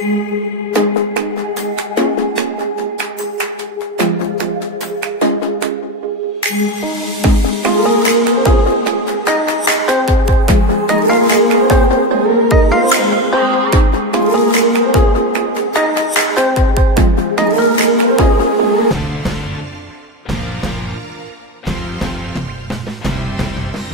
Música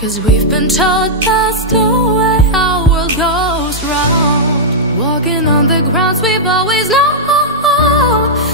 Cause we've been told that's the way our world goes round. Walking on the grounds we've always known.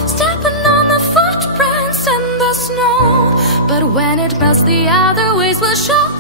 Stepping on the footprints in the snow. But when it melts, the other ways will show.